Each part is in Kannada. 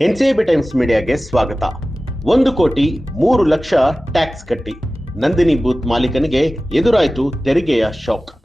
ಎನ್ಸಿಬಿ ಟೈಮ್ಸ್ ಮೀಡಿಯಾಗೆ ಸ್ವಾಗತ. ಒಂದು ಕೋಟಿ ಮೂರು ಲಕ್ಷ ಟ್ಯಾಕ್ಸ್ ಕಟ್ಟಿ. ನಂದಿನಿ ಬೂತ್ ಮಾಲೀಕನಿಗೆ ಎದುರಾಯಿತು ತೆರಿಗೆಯ ಶಾಕ್.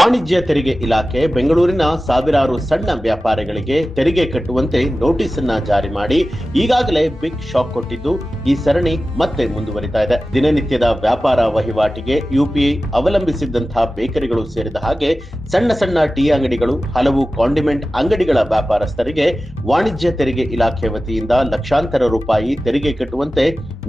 ವಾಣಿಜ್ಯ ತೆರಿಗೆ ಇಲಾಖೆ ಬೆಂಗಳೂರಿನ ಸಾವಿರಾರು ಸಣ್ಣ ವ್ಯಾಪಾರಿಗಳಿಗೆ ತೆರಿಗೆ ಕಟ್ಟುವಂತೆ ನೋಟಿಸ್ ಅನ್ನ ಜಾರಿ ಮಾಡಿ ಈಗಾಗಲೇ ಬಿಗ್ ಶಾಕ್ ಕೊಟ್ಟಿದ್ದು, ಈ ಸರಣಿ ಮತ್ತೆ ಮುಂದುವರಿತಾ ಇದೆ. ದಿನನಿತ್ಯದ ವ್ಯಾಪಾರ ವಹಿವಾಟಿಗೆ ಯುಪಿಐ ಅವಲಂಬಿಸಿದ್ದಂತಹ ಬೇಕರಿಗಳು ಸೇರಿದ ಹಾಗೆ ಸಣ್ಣ ಸಣ್ಣ ಟೀ ಅಂಗಡಿಗಳು, ಹಲವು ಕಾಂಡಿಮೆಂಟ್ ಅಂಗಡಿಗಳ ವ್ಯಾಪಾರಸ್ಥರಿಗೆ ವಾಣಿಜ್ಯ ತೆರಿಗೆ ಇಲಾಖೆ ವತಿಯಿಂದ ಲಕ್ಷಾಂತರ ರೂಪಾಯಿ ತೆರಿಗೆ ಕಟ್ಟುವಂತೆ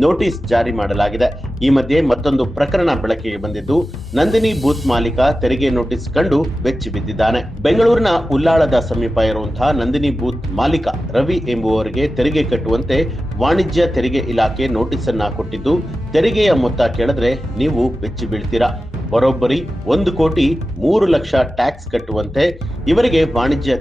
ನೋಟಿಸ್ ಜಾರಿ ಮಾಡಲಾಗಿದೆ. ಈ ಮಧ್ಯೆ ಮತ್ತೊಂದು ಪ್ರಕರಣ ಬೆಳಕಿಗೆ ಬಂದಿದ್ದು, ನಂದಿನಿ ಬೂತ್ ಮಾಲೀಕ ತೆರಿಗೆ ನೋಟಿಸ್ ಕಂಡು ಬೆಚ್ಚಿ ಬಿದ್ದಿದ್ದಾನೆ. ಬೆಂಗಳೂರಿನ ಉಲ್ಲಾಳದ ಸಮೀಪ ಇರುವಂತಹ ನಂದಿನಿ ಬೂತ್ ಮಾಲೀಕ ರವಿ ಎಂಬುವವರಿಗೆ ತೆರಿಗೆ ಕಟ್ಟುವಂತೆ ವಾಣಿಜ್ಯ ತೆರಿಗೆ ಇಲಾಖೆ ನೋಟಿಸ್ ಅನ್ನ ಕೊಟ್ಟಿದ್ದು, ತೆರಿಗೆಯ ಮೊತ್ತ ಕೇಳಿದ್ರೆ ನೀವು ಬೆಚ್ಚಿ ಬೀಳ್ತೀರಾ. ಬರೋಬ್ಬರಿ ಒಂದು ಕೋಟಿ ಮೂರು ಲಕ್ಷ ಟ್ಯಾಕ್ಸ್ ಕಟ್ಟುವಂತೆ ಇವರಿಗೆ ವಾಣಿಜ್ಯ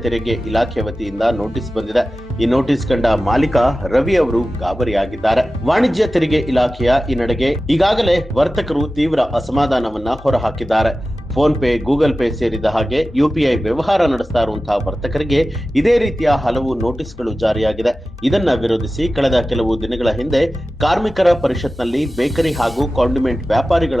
ತೆರಿಗೆ ಇಲಾಖೆ ವತಿಯಿಂದ ನೋಟಿಸ್ ಬಂದಿದೆ. ಈ ನೋಟಿಸ್ ಕಂಡ ಮಾಲೀಕ ರವಿ ಅವರು ಗಾಬರಿಯಾಗಿದ್ದಾರೆ. ವಾಣಿಜ್ಯ ತೆರಿಗೆ ಇಲಾಖೆಯ ಈ ನಡೆಗೆ ಈಗಾಗಲೇ ವರ್ತಕರು ತೀವ್ರ ಅಸಮಾಧಾನವನ್ನ ಹೊರಹಾಕಿದ್ದಾರೆ. ಫೋನ್ ಪೇ, ಗೂಗಲ್ ಪೇ ಸೇರಿದ ಹಾಗೆ ಯುಪಿಐ ವ್ಯವಹಾರ ನಡೆಸ್ತಾ ಇರುವಂತಹ ವರ್ತಕರಿಗೆ ಇದೇ ರೀತಿಯ ಹಲವು ನೋಟಿಸ್ಗಳು ಜಾರಿಯಾಗಿದೆ. ಇದನ್ನ ವಿರೋಧಿಸಿ ಕಳೆದ ಕೆಲವು ದಿನಗಳ ಹಿಂದೆ ಕಾರ್ಮಿಕರ ಪರಿಷತ್ನಲ್ಲಿ ಬೇಕರಿ ಹಾಗೂ ಕಾಂಡಿಮೆಂಟ್ ವ್ಯಾಪಾರಿಗಳ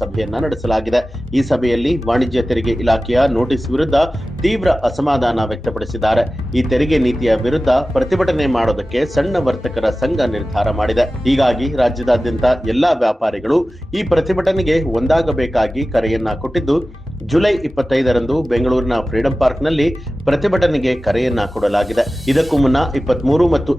ಸಭೆಯನ್ನ ನಡೆಸಲಾಗಿದೆ. ಈ ಸಭೆಯಲ್ಲಿ ವಾಣಿಜ್ಯ ತೆರಿಗೆ ಇಲಾಖೆಯ ನೋಟಿಸ್ ವಿರುದ್ಧ ತೀವ್ರ ಅಸಮಾಧಾನ ವ್ಯಕ್ತಪಡಿಸಿದ್ದಾರೆ. ಈ ತೆರಿಗೆ ನೀತಿಯ ವಿರುದ್ಧ ಪ್ರತಿಭಟನೆ ಮಾಡೋದಕ್ಕೆ ಸಣ್ಣ ವರ್ತಕರ ಸಂಘ ನಿರ್ಧಾರ ಮಾಡಿದೆ. ಹೀಗಾಗಿ ರಾಜ್ಯದಾದ್ಯಂತ ಎಲ್ಲಾ ವ್ಯಾಪಾರಿಗಳು ಈ ಪ್ರತಿಭಟನೆಗೆ ಒಂದಾಗಬೇಕಾಗಿ ಕರೆಯನ್ನ ಕೊಟ್ಟಿದ್ದು ಜುಲೈ ಇಪ್ಪತ್ತೈದರಂದು ಬೆಂಗಳೂರಿನ ಫ್ರೀಡಂ ಪಾರ್ಕ್ನಲ್ಲಿ ಪ್ರತಿಭಟನೆಗೆ ಕರೆಯನ್ನ ಕೊಡಲಾಗಿದೆ. ಇದಕ್ಕೂ ಮುನ್ನ ಇಪ್ಪತ್ಮೂರು ಮತ್ತು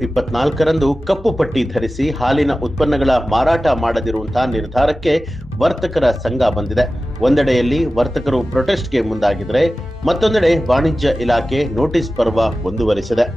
ಇಪ್ಪತ್ನಾಲ್ಕರಂದು ಕಪ್ಪು ಪಟ್ಟಿ ಧರಿಸಿ ಹಾಲಿನ ಉತ್ಪನ್ನಗಳ ಮಾರಾಟ ಮಾಡದಿರುವಂತಹ ನಿರ್ಧಾರಕ್ಕೆ ವರ್ತಕರ ಸಂಘ ಬಂದಿದೆ. ಒಂದೆಡೆಯಲ್ಲಿ ವರ್ತಕರು ಪ್ರೊಟೆಸ್ಟ್ಗೆ ಮುಂದಾಗಿದ್ರೆ ಮತ್ತೊಂದೆಡೆ ವಾಣಿಜ್ಯ ಇಲಾಖೆ ನೋಟಿಸ್ ಪರ್ವ ಮುಂದುವರಿಸಿದೆ.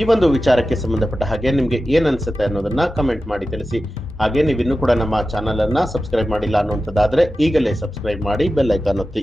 ಈ ಒಂದು ವಿಚಾರಕ್ಕೆ ಸಂಬಂಧಪಟ್ಟ ಹಾಗೆ ನಿಮ್ಗೆ ಏನ್ ಅನ್ಸುತ್ತೆ ಅನ್ನೋದನ್ನ ಕಮೆಂಟ್ ಮಾಡಿ ತಿಳಿಸಿ. ಹಾಗೆ ನೀವು ಇನ್ನೂ ಕೂಡ ನಮ್ಮ ಚಾನಲ್ ಅನ್ನ ಸಬ್ಸ್ಕ್ರೈಬ್ ಮಾಡಿಲ್ಲ ಅನ್ನುವಂಥದ್ದಾದ್ರೆ ಈಗಲೇ ಸಬ್ಸ್ಕ್ರೈಬ್ ಮಾಡಿ ಬೆಲ್ ಐಕಾನ್ ಒತ್ತಿ.